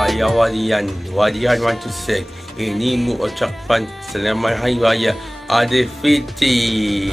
saya Warian Warian want to say, ini mengucapkan selamat hari raya Aidilfitri.